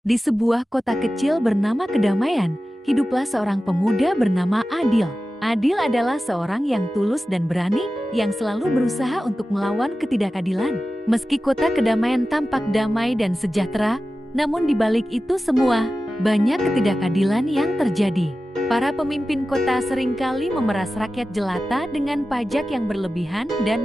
Di sebuah kota kecil bernama Kedamaian, hiduplah seorang pemuda bernama Adil. Adil adalah seorang yang tulus dan berani yang selalu berusaha untuk melawan ketidakadilan. Meski kota Kedamaian tampak damai dan sejahtera, namun di balik itu semua, banyak ketidakadilan yang terjadi. Para pemimpin kota sering kali memeras rakyat jelata dengan pajak yang berlebihan dan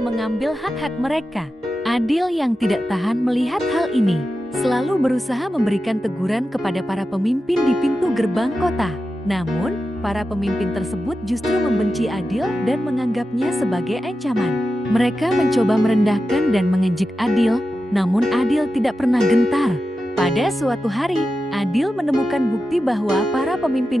mengambil hak-hak mereka. Adil yang tidak tahan melihat hal ini selalu berusaha memberikan teguran kepada para pemimpin di pintu gerbang kota. Namun, para pemimpin tersebut justru membenci Adil dan menganggapnya sebagai ancaman. Mereka mencoba merendahkan dan mengejek Adil, namun Adil tidak pernah gentar. Pada suatu hari, Adil menemukan bukti bahwa para pemimpin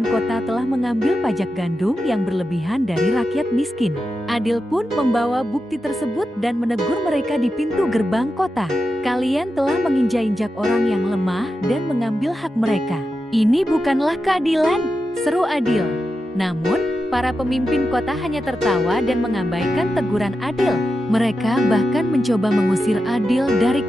kota telah mengambil pajak gandum yang berlebihan dari rakyat miskin. Adil pun membawa bukti tersebut dan menegur mereka di pintu gerbang kota. Kalian telah menginjak-injak orang yang lemah dan mengambil hak mereka. Ini bukanlah keadilan, seru Adil. Namun, para pemimpin kota hanya tertawa dan mengabaikan teguran Adil. Mereka bahkan mencoba mengusir Adil dari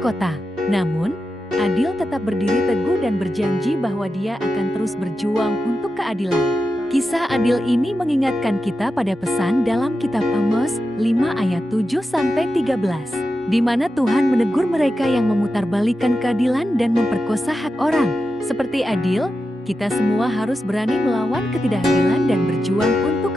kota. Namun, Adil tetap berdiri teguh dan berjanji bahwa dia akan terus berjuang untuk keadilan. Kisah Adil ini mengingatkan kita pada pesan dalam kitab Amos 5 ayat 7 sampai 13, di mana Tuhan menegur mereka yang memutarbalikkan keadilan dan memperkosa hak orang. Seperti Adil, kita semua harus berani melawan ketidakadilan dan berjuang untuk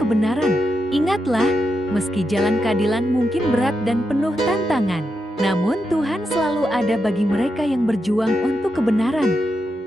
kebenaran. Ingatlah, meski jalan keadilan mungkin berat dan penuh tantangan, namun Tuhan selalu ada bagi mereka yang berjuang untuk kebenaran.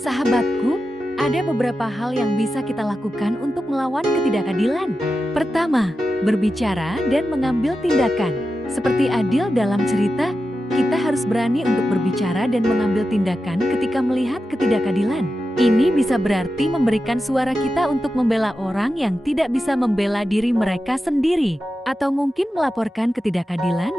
Sahabatku, ada beberapa hal yang bisa kita lakukan untuk melawan ketidakadilan. Pertama, berbicara dan mengambil tindakan. Seperti adil dalam cerita, kita harus berani untuk berbicara dan mengambil tindakan ketika melihat ketidakadilan. Ini bisa berarti memberikan suara kita untuk membela orang yang tidak bisa membela diri mereka sendiri atau mungkin melaporkan ketidakadilan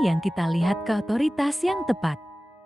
yang kita lihat ke otoritas yang tepat.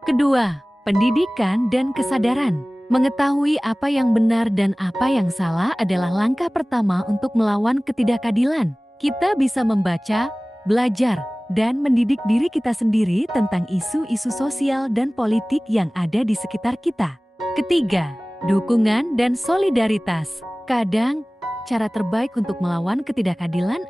Kedua, pendidikan dan kesadaran. Mengetahui apa yang benar dan apa yang salah adalah langkah pertama untuk melawan ketidakadilan. Kita bisa membaca, belajar, dan mendidik diri kita sendiri tentang isu-isu sosial dan politik yang ada di sekitar kita. Ketiga, dukungan dan solidaritas. Kadang Cara terbaik untuk melawan ketidakadilan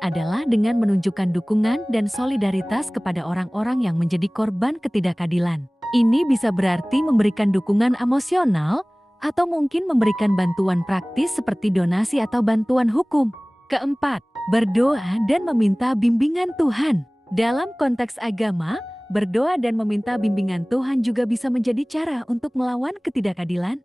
adalah dengan menunjukkan dukungan dan solidaritas kepada orang-orang yang menjadi korban ketidakadilan. Ini bisa berarti memberikan dukungan emosional atau mungkin memberikan bantuan praktis seperti donasi atau bantuan hukum. Keempat, berdoa dan meminta bimbingan Tuhan. Dalam konteks agama, berdoa dan meminta bimbingan Tuhan juga bisa menjadi cara untuk melawan ketidakadilan.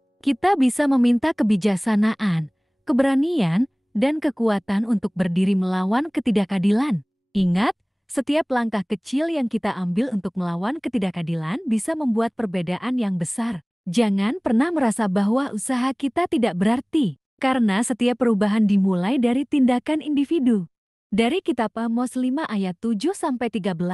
Kita bisa meminta kebijaksanaan, keberanian, dan kekuatan untuk berdiri melawan ketidakadilan. Ingat, setiap langkah kecil yang kita ambil untuk melawan ketidakadilan bisa membuat perbedaan yang besar. Jangan pernah merasa bahwa usaha kita tidak berarti, karena setiap perubahan dimulai dari tindakan individu. Dari kitab Amos 5 ayat 7-13,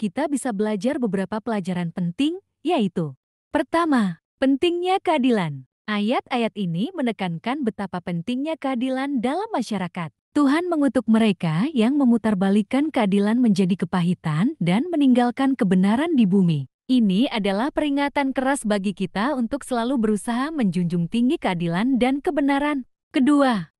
kita bisa belajar beberapa pelajaran penting, yaitu Pertama, pentingnya keadilan. Ayat-ayat ini menekankan betapa pentingnya keadilan dalam masyarakat. Tuhan mengutuk mereka yang memutarbalikkan keadilan menjadi kepahitan dan meninggalkan kebenaran di bumi. Ini adalah peringatan keras bagi kita untuk selalu berusaha menjunjung tinggi keadilan dan kebenaran. Kedua,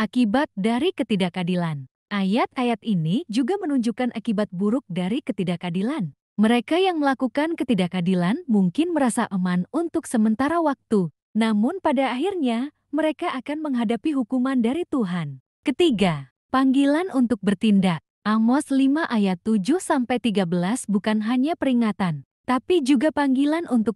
akibat dari ketidakadilan. Ayat-ayat ini juga menunjukkan akibat buruk dari ketidakadilan. Mereka yang melakukan ketidakadilan mungkin merasa aman untuk sementara waktu, namun pada akhirnya, mereka akan menghadapi hukuman dari Tuhan. Ketiga, panggilan untuk bertindak. Amos 5 ayat 7-13 bukan hanya peringatan, tapi juga panggilan untuk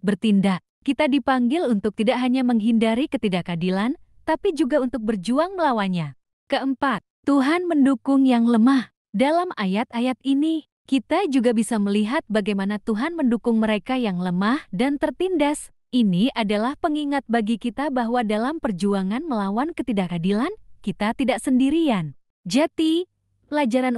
bertindak. Kita dipanggil untuk tidak hanya menghindari ketidakadilan, tapi juga untuk berjuang melawannya. Keempat, Tuhan mendukung yang lemah. Dalam ayat-ayat ini, kita juga bisa melihat bagaimana Tuhan mendukung mereka yang lemah dan tertindas. Ini adalah pengingat bagi kita bahwa dalam perjuangan melawan ketidakadilan, kita tidak sendirian. Jadi, pelajaran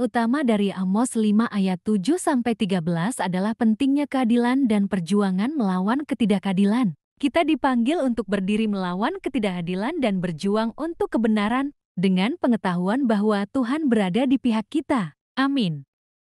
utama dari Amos 5 ayat 7-13 adalah pentingnya keadilan dan perjuangan melawan ketidakadilan. Kita dipanggil untuk berdiri melawan ketidakadilan dan berjuang untuk kebenaran dengan pengetahuan bahwa Tuhan berada di pihak kita. Amin.